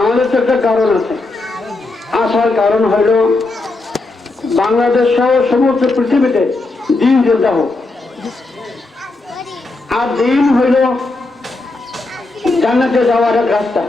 আমাদের তো একটা কারণ আছে। আসার কারণ হইল বাংলাদেশ সহ সমস্ত পৃথিবীতে দিন জ্বলতে হোক। আর দিন হইল জান্নাতে যাওয়ার এক রাস্তা।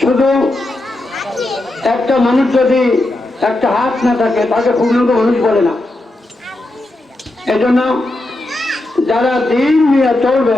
শুধু একটা মানুষ যদি একটা হাত না থাকে, তাকে পূর্ণাঙ্গ মানুষ বলে না। এজন্য যারা দিন নিয়ে চলবে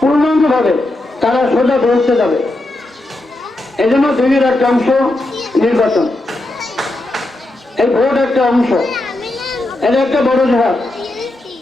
পূর্ণাঙ্গ ভাবে তারা সোজা পৌঁছতে যাবে। এজন্য দিনের একটা অংশ নির্বাচন। এই ভোট একটা অংশ। এটা একটা বড় ঝাড়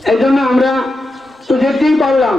এই জন্য আমরা তো যেতেই পারলাম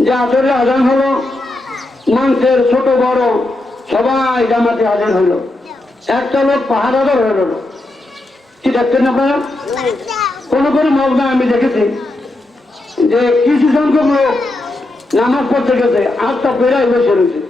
যে আসলে আজান হলো মানুষের ছোট বড় সবাই জামাতে হাজির হইল একটা লোক পাহারাদার হইল না কি দেখছেন আপনারা? কোন কোন মগ্না আমি দেখেছি যে কিছু সংখ্যক লোক নামাজ পড়তে গেছে আটটা পেরাই বসে রয়েছে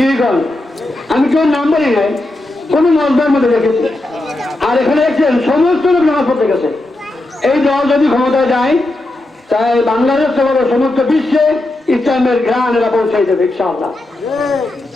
ঠিক আছে আমি কেউ নাম বলি নাই, কোন মজদার মধ্যে দেখেছি। আর এখানে দেখছেন, সমস্ত লোক নামাজ পড়তে গেছে। এই দল যদি ক্ষমতায় যায়, তাই বাংলাদেশ সহ সমস্ত বিশ্বে ইসলামের ঘ্রাণ এরা পৌঁছাই দেবে, ইনশাআল্লাহ।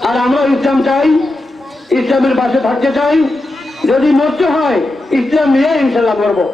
আর আমরা ইসলাম চাই, ইসলামের পাশে থাকতে চাই। যদি মরতে হয়, ইসলাম নিয়ে ইনশাল্লাহ মরবো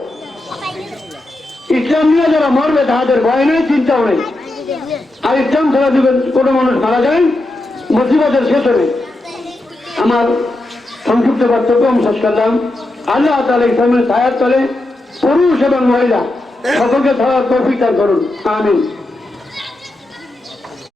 ইসলাম নিয়ে যারা মরবে তাদের ভয় নেই, চিন্তাও নেই। আর ইসলাম ছাড়া যদি কোনো মানুষ মারা যায়, মুসিবতের শেষ হবে। আমার সংক্ষিপ্ত বক্তব্য আমি শেষ করলাম। আল্লাহ তালা ইসলামের ছায়ার তলে পুরুষ এবং মহিলা সকলকে ছাড়ার তৌফিক দান করুন। আমিন।